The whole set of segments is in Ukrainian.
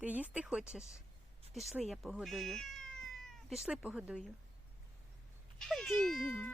Ти їсти хочеш? Пішли, я погодую. Пішли погодую. Ходім.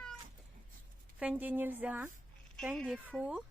Фенді нельзя. Фенді фу.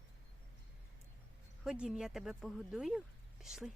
Ходім, я тебе погодую. Пішли.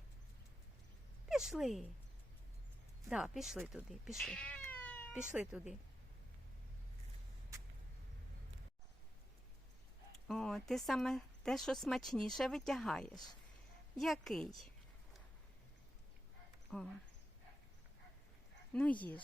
Пішли. Да, пішли туди, пішли. Пішли туди. О, ти саме те, що смачніше витягаєш. Який? О. Ну їж.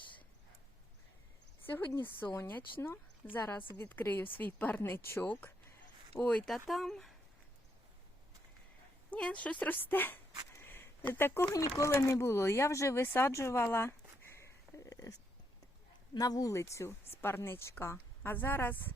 Сьогодні сонячно. Зараз відкрию свій парничок. Ой, та там. Ні, щось росте. Такого ніколи не було. Я вже висаджувала е, на вулицю з парничка. А зараз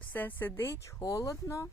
все сидить, холодно.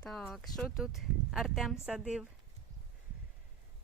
Так, що тут Артем садив?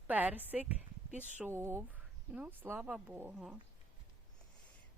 Персик пішов. Ну, слава Богу.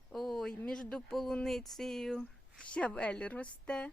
Ой, між полуницею щавель росте.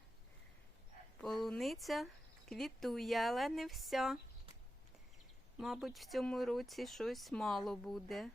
Полуниця квітує, але не вся. Мабуть, в цьому році щось мало буде.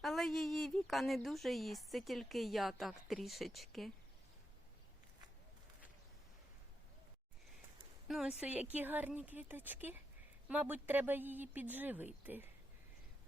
Але її віка не дуже їсть, це тільки я так трішечки. Ну, ось які гарні квіточки. Мабуть, треба її підживити.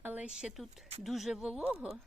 Але ще тут дуже волого,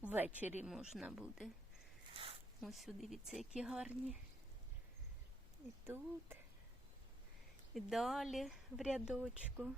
ввечері можна буде. Ось о, дивіться, які гарні. І тут, і далі в рядочку.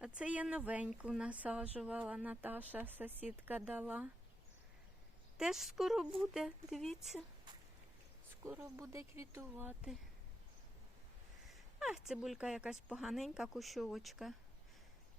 А це я новеньку насаджувала, Наташа, сусідка дала. Теж скоро буде, дивіться, скоро буде квітувати. Ах, цибулька якась поганенька кущовочка.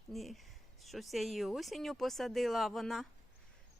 Ні, щось я її осінню посадила, а вона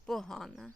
погана.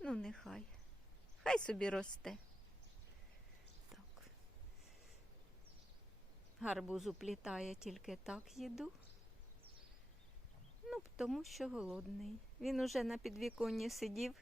Ну, нехай. Хай собі росте. Так. Гарбуз уплітає тільки так їду. Ну, тому що голодний. Він уже на підвіконні сидів.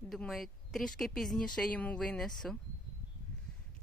Думаю, трішки пізніше йому винесу.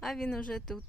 А він уже тут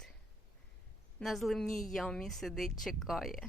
на зливній ямі сидить, чекає.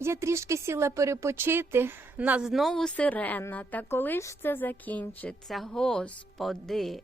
Я трішки сіла перепочити, нас знову сирена. Та коли ж це закінчиться, господи.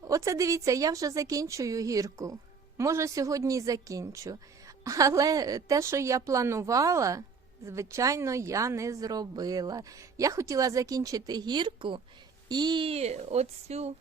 Оце дивіться, я вже закінчую гірку. Може, сьогодні й закінчу. Але те, що я планувала, звичайно, я не зробила. Я хотіла закінчити гірку і оцю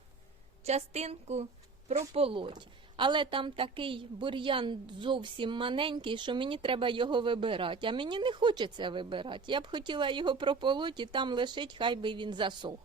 частинку прополоть. Але там такий бур'ян зовсім маленький, що мені треба його вибирати. А мені не хочеться вибирати. Я б хотіла його прополоть і там лишить, хай би він засох.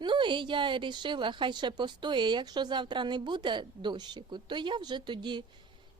Ну і я вирішила, хай ще постоє. Якщо завтра не буде дощику, то я вже тоді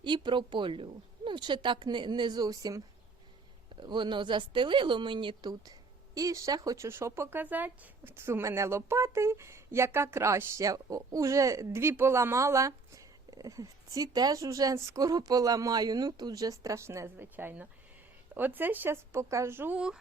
і прополю. Ну, ще так не, не зовсім воно застелило мені тут. І ще хочу що показати. Ось у мене лопати, яка краща. Уже дві поламала. Ці теж уже скоро поламаю. Ну тут же страшне, звичайно. Оце зараз покажу.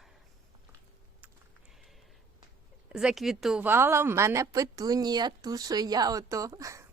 Заквітувала в мене петунія, ту, що я ото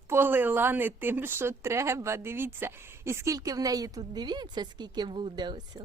полила не тим, що треба. Дивіться, і скільки в неї тут, дивіться, скільки буде ось.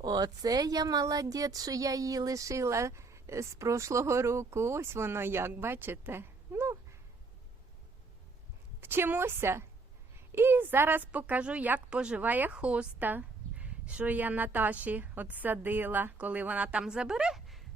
Оце я молодець, що я її лишила з прошлого року. Ось воно як, бачите? Ну, вчимося. І зараз покажу, як поживає хоста, що я Наташі от коли вона там забере.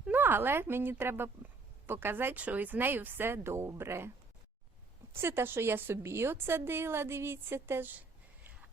Ну, але мені треба показати, що з нею все добре. Це те, що я собі от садила, дивіться теж.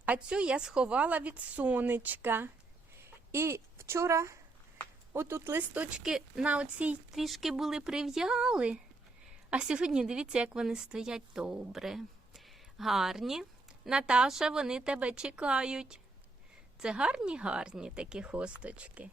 А цю я сховала від сонечка. І вчора отут листочки на оцій трішки були прив'яли. А сьогодні дивіться, як вони стоять добре. Гарні. Наташа, вони тебе чекають. Це гарні, гарні такі хосточки.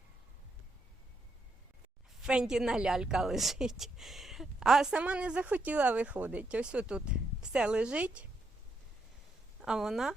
Фендіна лялька лежить. А сама не захотіла виходити. Ось тут все лежить, а вона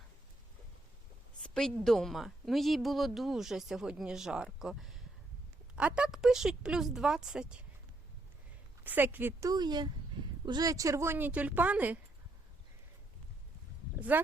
спить вдома. Ну, їй було дуже сьогодні жарко. А так пишуть плюс 20. Все квітує. Уже червоні тюльпани за...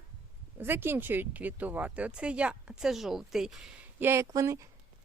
закінчують квітувати. Оце я, це жовтий. Я як вони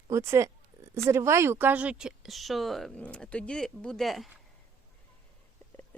оце зриваю, кажуть, що тоді буде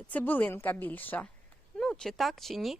цибулинка більша. Ну, чи так, чи ні.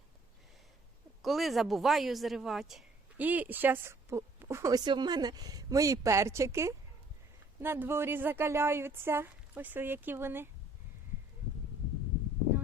Коли забуваю зривати. І зараз ось у мене мої перчики на дворі закаляються. Ось які вони. Ну.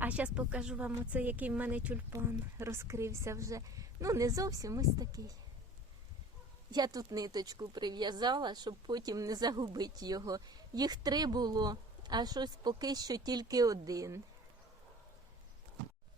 А зараз покажу вам оце, який в мене тюльпан розкрився вже. Ну, не зовсім ось такий. Я тут ниточку прив'язала, щоб потім не загубити його. Їх три було, а щось поки що тільки один.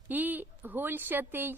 І гольщатий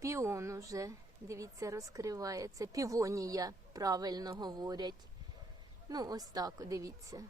піон уже, дивіться, розкривається. Півонія, правильно говорять. Ну, ось так, дивіться.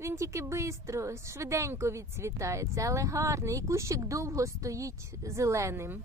Він тільки швидко, швиденько відцвітається, але гарний. І кущик довго стоїть зеленим.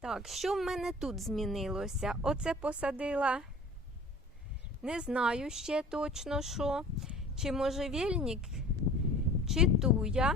Так, що в мене тут змінилося? Оце посадила, не знаю ще точно що. Чи можжевельник, чи туя.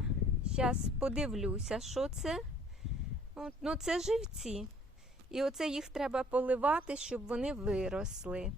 Зараз подивлюся, що це. От, ну, це живці. І оце їх треба поливати, щоб вони виросли.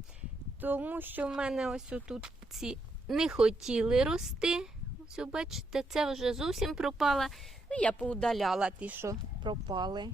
Тому що в мене ось тут ці не хотіли рости. Ось, бачите, це вже зовсім пропала. Ну, я поудаляла ті, що пропали.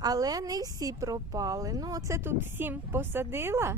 Але не всі пропали. Ну, оце тут сім посадила.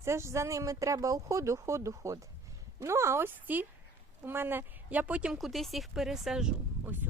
Це ж за ними треба уход, уход, уход. Ну, а ось ці у мене, я потім кудись їх пересажу. Ось.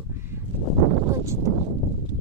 Бачите,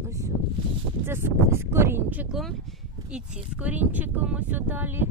ось. Це з, з корінчиком. І ці з корінчиком ось далі.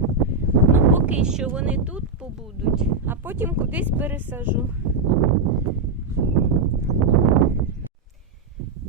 Ну, поки що вони тут побудуть, а потім кудись пересажу.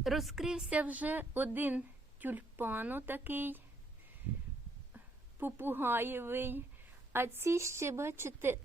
Розкрився вже один тюльпан такий попугаєвий. А ці ще, бачите,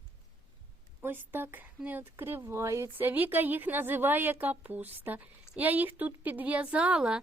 ось так не відкриваються. Віка їх називає капуста. Я їх тут підв'язала,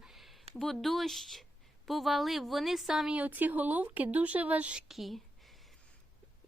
бо дощ повалив. Вони самі оці головки дуже важкі.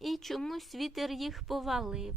І чомусь вітер їх повалив.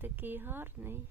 Такий гарний.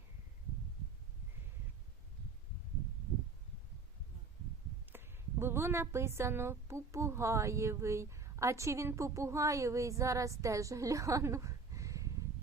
Було написано Пупугаєвий. А чи він Пупугаєвий, зараз теж гляну.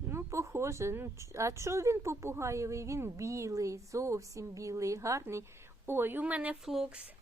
Ну, похоже. Ну, а чого він Пупугаєвий? Він білий, зовсім білий, гарний. Ой, у мене флокс.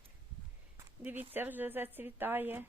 Дивіться, вже зацвітає.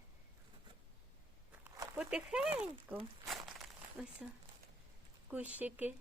Потихеньку. Ось кущики.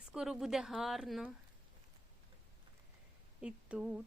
Скоро буде гарно. І тут.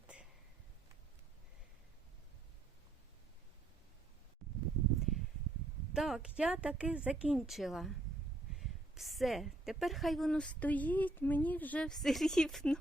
Так, я таки закінчила. Все. Тепер хай воно стоїть, мені вже все рівно.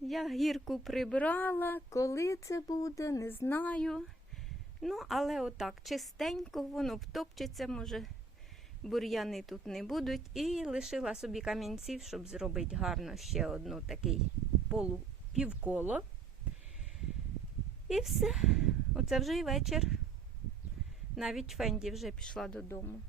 Я гірку прибрала, коли це буде, не знаю. Ну, але отак, чистенько, воно втопчеться, може, бур'яни тут не будуть. І лишила собі камінців, щоб зробити гарно ще одну такий полу півколо. І все. Оце вже і вечір. Навіть Фенді вже пішла додому.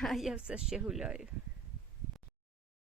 А я все ще гуляю.